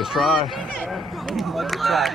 Nice try. Good try.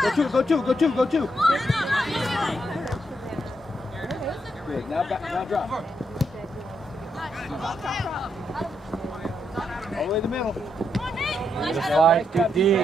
Go two, go two, go two, go two. Good. Now back, now drop. All the way to the middle. Good fight, good D.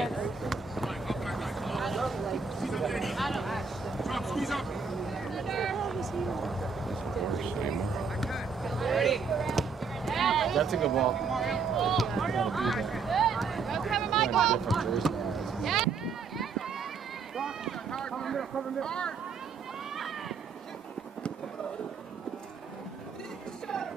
That's a good ball.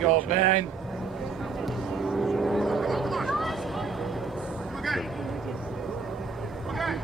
Go, Ben.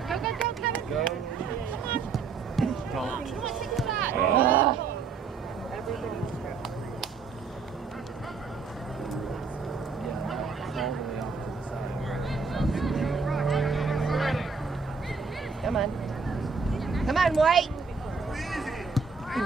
Go, go, go, Kevin. Go. Come on, take a shot. Yeah, all the way off to the side. Come on. Come on, White. Come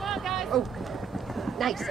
on, guys. Oh, nice.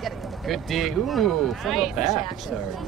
Get it. Good D. Ooh, from the back. Sorry. Go,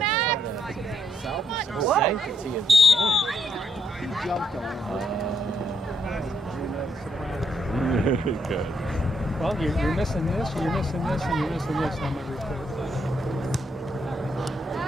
Max. Sanctity of the He jumped on him. Uh, game. Good. Well, you're, you're missing this, you're missing this, and you're missing this on my report.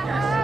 Hey. Nice. Ooh, that was close. And I don't know. It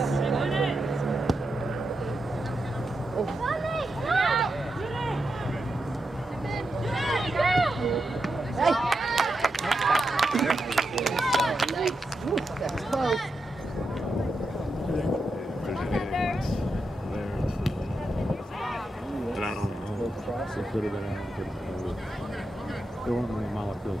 could have been out. uh, There weren't many molecules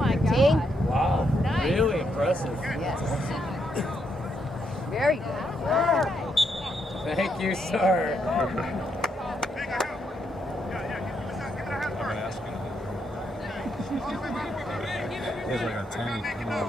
All right, 13. Wow, really impressive. Yes. Very good. Thank you, sir. There's like a tank. you know.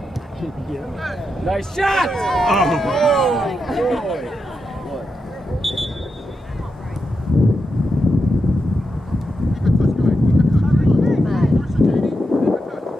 Nice shot! Oh, boy. Come on.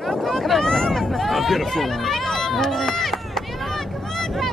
Come on, come on, come on, come on. I'll get a full one.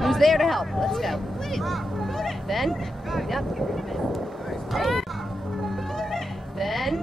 Who's there to help? Let's go. Ben? Yep. Ben?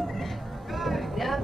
Yep.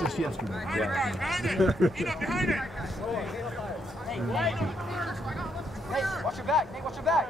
Just yesterday. Hey, watch your back. Nate, watch your back.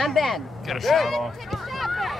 Somebody Come on, Ben. Get a shot off. take a shot, Ben.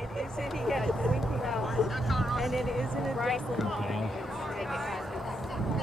It isn't, he had it winking out, and it isn't a wrestling line.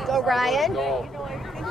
Go, Ryan. Goal. You know, I think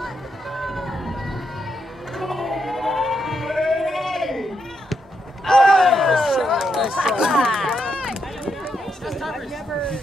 I've never,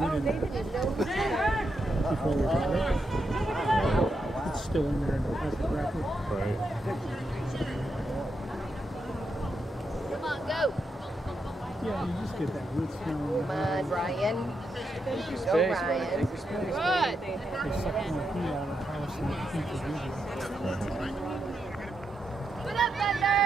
oh, they didn't know that. Before we got. It's still in there and it has the bracket. Right. Come on, go. Yeah, you just get that wood smell. Come on, Ryan. Take your Go, space, buddy. Ryan. Take your space. Good. They suck the heat out of the house and the people use it. Put up, Thunder.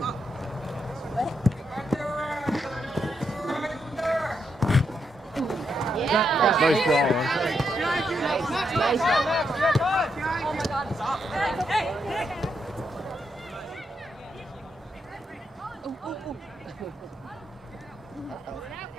Yeah. Nice ball. huh? Nice, nice.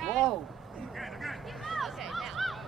Whoa. Okay, now.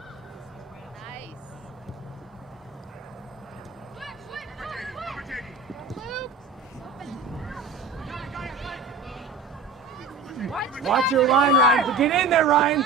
Nice. Watch your line, Ryan. Get in there, Ryan.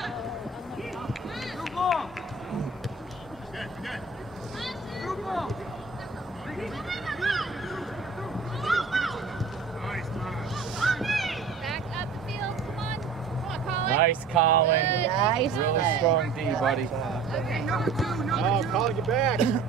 Nice, Colin. Nice Really play. strong D, buddy. Oh, calling you back. Yeah.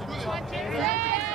Come on, Jameson.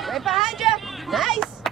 Right behind you. Nice.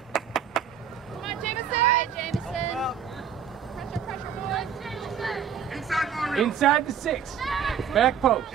Come on, Jameson. All right, Jameson. Pressure, pressure, boys. Inside the six. Back post.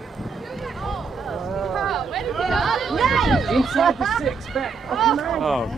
Oh, way to get up. Nice. Inside the six. Back. Oh, on. Oh,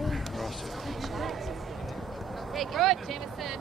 Hey, good, Jameson.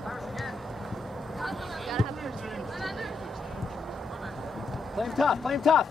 Play him tough. Play him tough.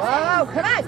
Whoa, come on.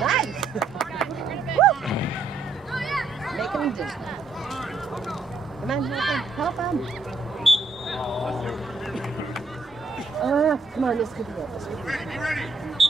nice. Woo. Make him do. it. Come on, help him. Help him. Uh, come on, this could be it. This could be ready. it.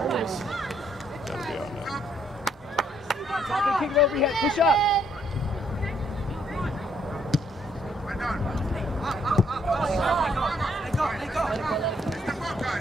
always. Gotta be on that. Fucking kick it over your head. Push up.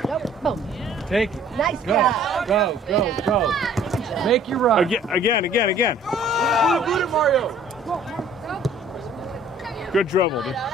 Nope. Boom. Take it. Nice Go, job. go, go, go. Make your run. Again, again, again, again. Boot it, Mario. Good dribble. dude. Yep.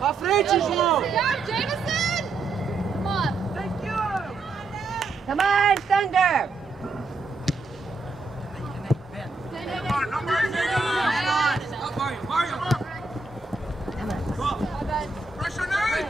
À frente, João. Jameson. Come on. Come on, Thunder. Come on.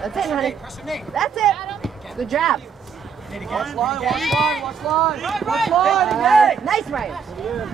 That's it, honey. That's it. Good job. Watch line, watch line, watch line. Watch line. Nice, Ryan.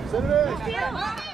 Send it in.